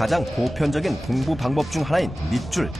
가장 보편적인 공부 방법 중 하나인 밑줄.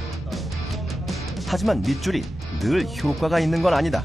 하지만 밑줄이 늘 효과가 있는 건 아니다.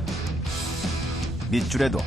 밑줄에도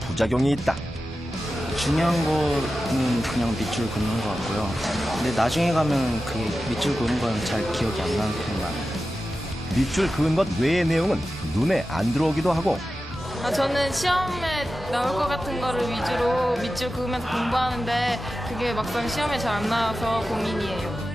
부작용이 있다. 중요한 거는 그냥 밑줄 긋는 것 같고요. 근데 나중에 가면 그 밑줄 그은 건잘 기억이 안 나는 편이 많아요. 밑줄 그은 것 외의 내용은 눈에 안 들어오기도 하고 아, 저는 시험에 나올 것 같은 거를 위주로 밑줄 그으면서 공부하는데 그게 막상 시험에 잘 안 나와서 고민이에요.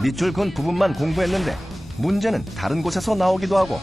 밑줄 그은 부분만 공부했는데 문제는 다른 곳에서 나오기도 하고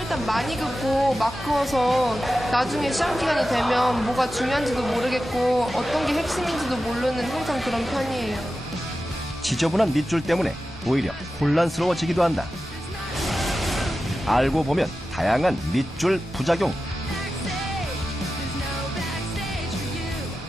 일단 많이 긋고 막 그어서 나중에 시험 기간이 되면 뭐가 중요한지도 모르겠고 어떤 게 핵심인지도 모르는 항상 그런 편이에요. 지저분한 밑줄 때문에 오히려 혼란스러워지기도 한다. 알고 보면 다양한 밑줄 부작용.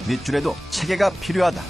밑줄에도 체계가 필요하다.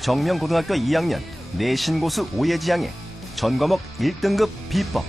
정명고등학교 2학년 내신고수 오예지양의 전과목 1등급 비법.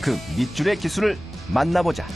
그 밑줄의 기술을 만나보자.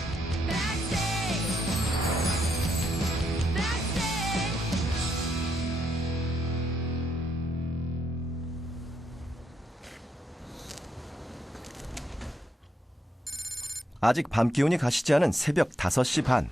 아직 밤 기운이 가시지 않은 새벽 5시 반.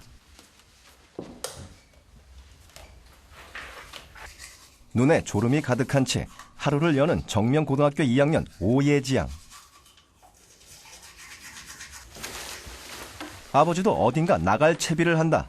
눈에 졸음이 가득한 채 하루를 여는 정명고등학교 2학년 오예지 양. 아버지도 어딘가 나갈 채비를 한다.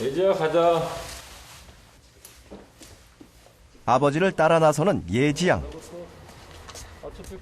예지야 가자. 아버지를 따라 나서는 예지 양.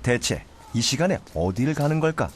대체 이 시간에 어디를 가는 걸까?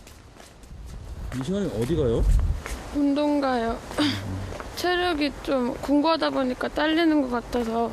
이 시간에 어디 가요? 운동 가요. 체력이 좀 공부하다 보니까 딸리는 것 같아서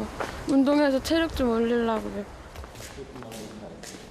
운동해서 체력 좀 올리려고요.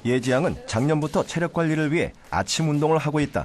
예지양은 작년부터 체력 관리를 위해 아침 운동을 하고 있다.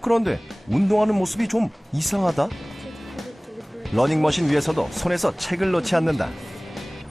그런데 운동하는 모습이 좀 이상하다. 러닝머신 위에서도 손에서 책을 놓지 않는다.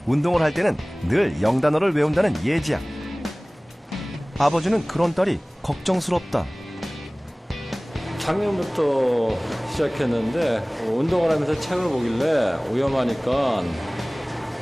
운동을 할 때는 늘 영단어를 외운다는 예지양. 아버지는 그런 딸이 걱정스럽다. 작년부터 시작했는데 운동을 하면서 책을 보길래 위험하니까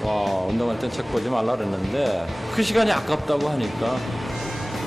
와 운동할 땐 책 보지 말라 그랬는데 그 시간이 아깝다고 하니까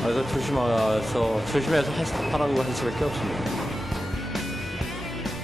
그래서 조심해서 조심해서 할- 하라고 할 수밖에 없습니다.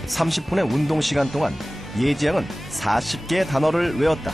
30분의 운동 시간 동안 예지양은 40개의 단어를 외웠다.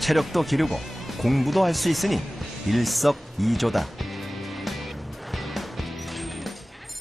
체력도 기르고 공부도 할 수 있으니 일석이조다.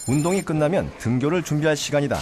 운동이 끝나면 등교를 준비할 시간이다.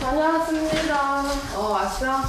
다녀왔습니다. 어 왔어?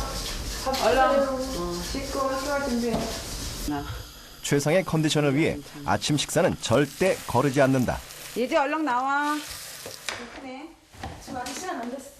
얼른 씻고 수업 준비해. 최상의 컨디션을 위해 아침 식사는 절대 거르지 않는다. 이제 얼른 나와. 그래.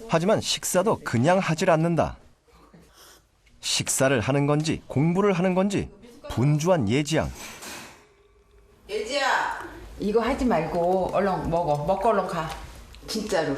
하지만 식사도 그냥 하질 않는다. 식사를 하는 건지 공부를 하는 건지 분주한 예지양. 예지야. 이거 하지 말고 얼른 먹어. 먹고 얼른 가. 진짜로.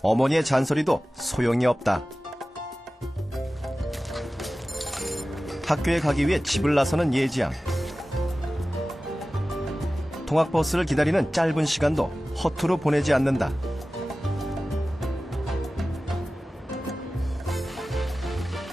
어머니의 잔소리도 소용이 없다. 학교에 가기 위해 집을 나서는 예지양. 통학버스를 기다리는 짧은 시간도 허투루 보내지 않는다.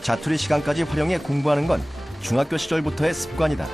자투리 시간까지 활용해 공부하는 건 중학교 시절부터의 습관이다.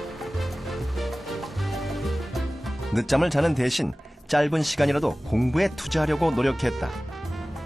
늦잠을 자는 대신 짧은 시간이라도 공부에 투자하려고 노력했다.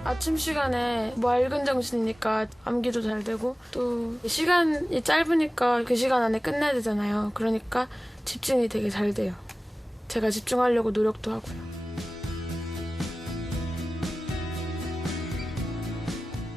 아침 시간에 맑은 정신이니까 암기도 잘 되고 또 시간이 짧으니까 그 시간 안에 끝내야 되잖아요. 그러니까 집중이 되게 잘 돼요. 제가 집중하려고 노력도 하고요.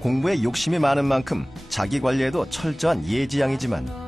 공부에 욕심이 많은 만큼 자기 관리에도 철저한 예지양이지만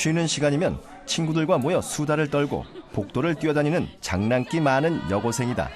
쉬는 시간이면 친구들과 모여 수다를 떨고 복도를 뛰어다니는 장난기 많은 여고생이다.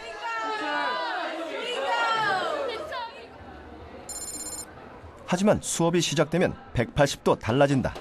하지만 수업이 시작되면 180도 달라진다.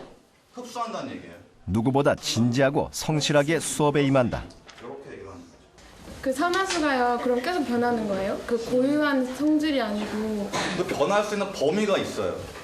흡수한다는 얘기예요. 누구보다 진지하고 성실하게 수업에 임한다. 그 산화수가요. 그럼 계속 변하는 거예요? 그 고유한 성질이 아니고 그 변할 수 있는 범위가 있어요.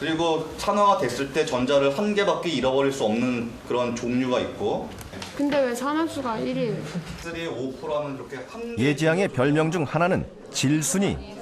그리고 산화가 됐을 때 전자를 한 개밖에 잃어버릴 수 없는 그런 종류가 있고 근데 왜 산업수가 1위예요? 3, 5%하면 이렇게 한 예지양의 별명 중 하나는 질순이.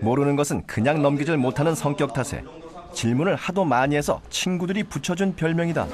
모르는 것은 그냥 넘기질 못하는 성격 탓에 질문을 하도 많이 해서 친구들이 붙여준 별명이다.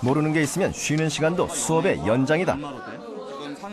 모르는 게 있으면 쉬는 시간도 수업의 연장이다.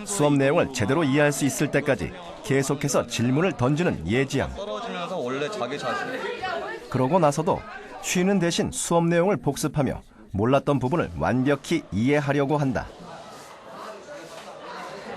수업 내용을 제대로 이해할 수 있을 때까지 계속해서 질문을 던지는 예지양. 자기 자신 그러고 나서도 쉬는 대신 수업 내용을 복습하며 몰랐던 부분을 완벽히 이해하려고 한다.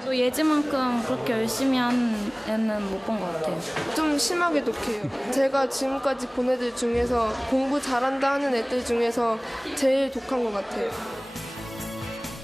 또 예지만큼 그렇게 열심히 하는 애는 못 본 것 같아요. 좀 심하게 독해요. 제가 지금까지 본 애들 중에서 공부 잘한다 하는 애들 중에서 제일 독한 것 같아요.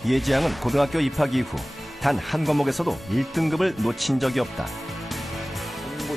예지양은 고등학교 입학 이후 단 한 과목에서도 1등급을 놓친 적이 없다.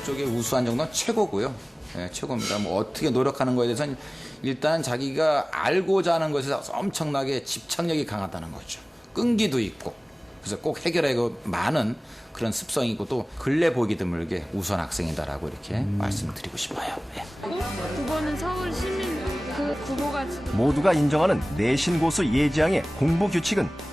쪽에 우수한 정도는 최고고요. 예, 최고입니다. 뭐 어떻게 노력하는 거에 대해서는 일단 자기가 알고자 하는 것에 엄청나게 집착력이 강하다는 거죠. 끈기도 있고 그래서 꼭 해결하고 많은 그런 습성이 있고 또 근래 보기 드물게 우수한 학생이다라고 이렇게 말씀드리고 싶어요. 예. 두 번은 서울 시민 그 부모가 모두가 인정하는 내신 고수 예지양의 공부 규칙은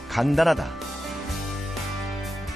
간단하다.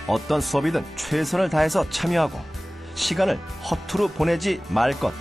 어떤 수업이든 최선을 다해서 참여하고 시간을 허투루 보내지 말 것.